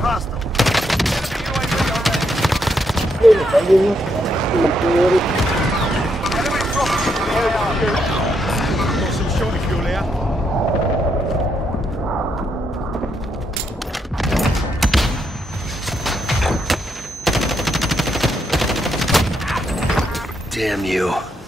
hostile. Damn you.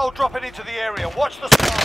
Hostile dropping into the area. Watch the sky.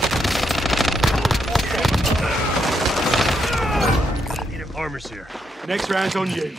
Need armors here. Next round's on you.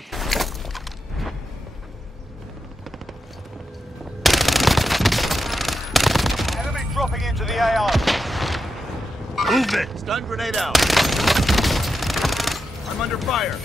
Enemy dropping into the AO. Move it! Stun grenade out. I'm under fire.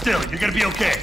Still, you're gonna be okay.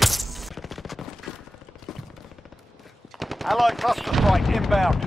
Allied cluster strike inbound.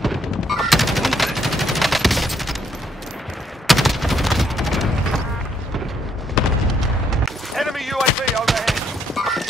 Enemy UAV overhead.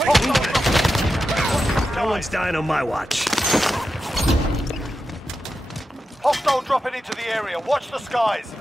Hostile! No one's dying on my watch. Hostile dropping into the area. Watch the skies.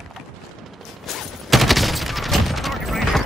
Target right here.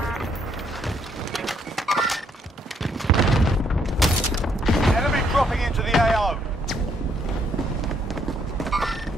Enemy dropping into the AO.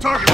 Target.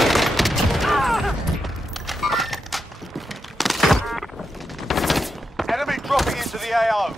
Enemy dropping into the AO.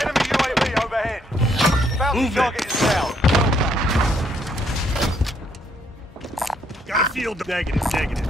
Enemy UAV overhead. Bounty Move it. target is down. Got a field. Negative, negative.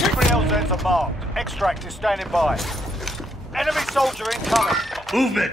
Three LZs are marked. Extract is standing by. Enemy soldier incoming. Movement!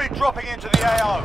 Enemy dropping into the AO.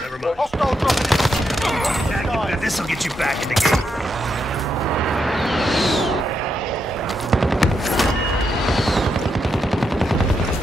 Never mind. Hostile dropping into. This'll get you back in the game.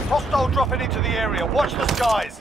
Hostile dropping into the area. Watch the skies.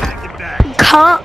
Back it back. Can't.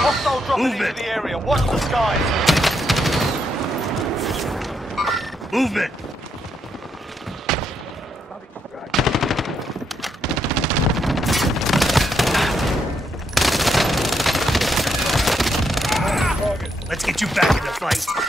Hostile dropping Move into the area. Watch the skies. Movement! Let's get you back in the fight.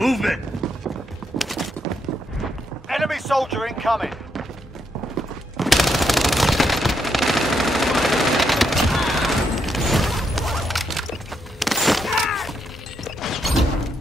Movement! Enemy soldier incoming.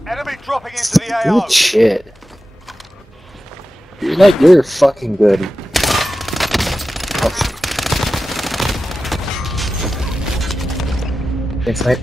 Enemy dropping into the AO. Good shit. You're like, you're fucking good. Thanks, mate.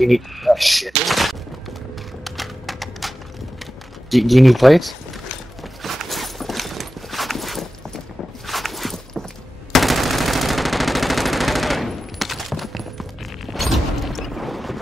You need. Oh shit. Do, do you need plates?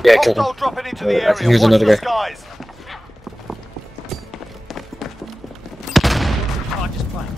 Yeah, I killed him. Hostile dropping into Uh, the I think there's Watch another guy. skies.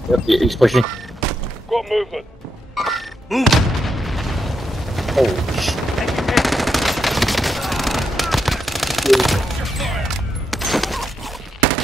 Yep, he's pushing. Got movement. Move!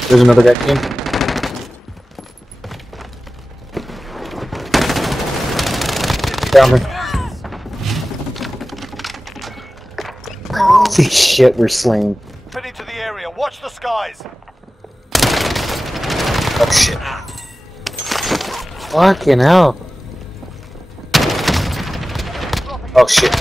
There's another guy team. Down me. Holy shit, we're slain. Dropping into the area. Watch the skies. Oh shit. Fucking hell. Oh shit.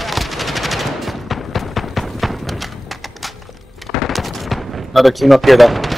Another team up here though.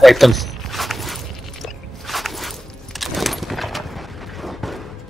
Wiped them.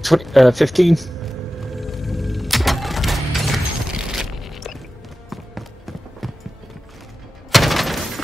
Twenty, uh, fifteen.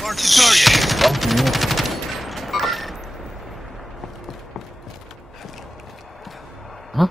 Mark the target! Huh?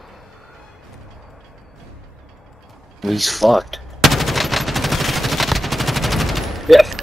He's fucked. Yeah.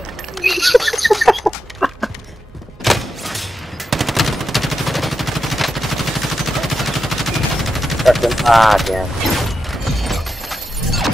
Them. Ah, damn.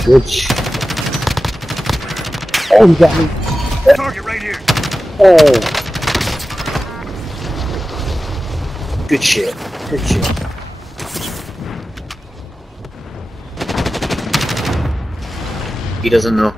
Good sh- Oh, he got me. Target right here! Oh. Good shit. Good shit. He doesn't know.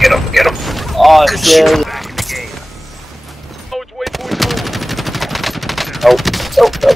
Get him, get him. Oh, shit. shit! Back in the game. Oh, it's waypoint forward. Oh, oh, oh.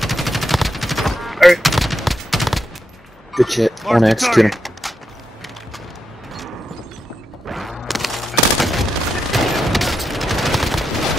Alright. Good shit. I Mark wanna the execute him.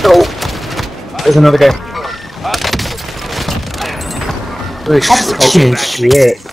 Oh! There's another guy. Holy fucking shit.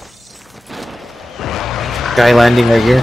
Guy landing right here.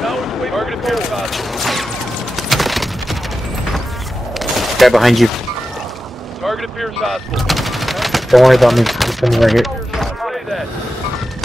Now it's waypoint Target appears hostile. Guy behind you. Target appears hostile. Don't worry about me. He's coming right here.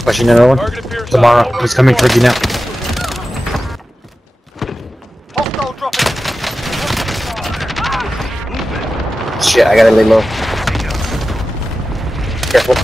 Say that. Pushing another one. Target Tomorrow. hostile. He's coming towards you now. Shit, I gotta lay low. Careful.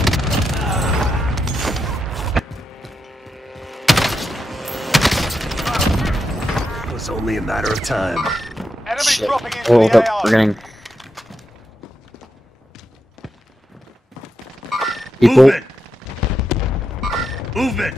It was only a matter of time. Shit. Oh, hold the up. We're getting. People. Move it! Move it!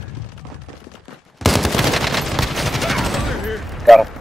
Got him.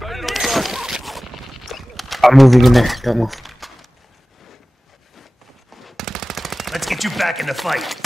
Sighted on target. I'm moving in there. Don't move. Let's get you back in the fight.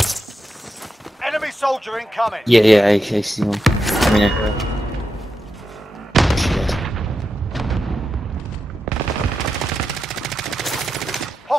Enemy soldier incoming. Yeah, yeah, I, I see one. I mean, I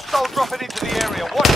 Hostile dropping into the area. Watch.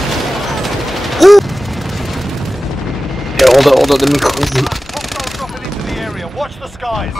Yeah, hold up, hold up. Let me close it. Hostile dropping into the area. Watch the skies.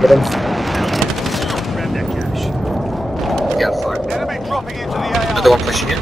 Get him. Grab that cash. Yeah, fuck. Enemy dropping into the AR. Another one pushing in.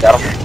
Got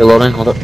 Reloading, hold up.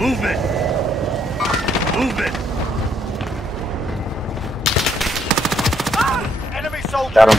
Move it! Move it! Ah, enemy soldier Got him.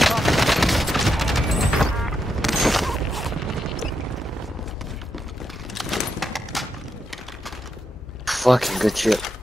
Fucking good shit.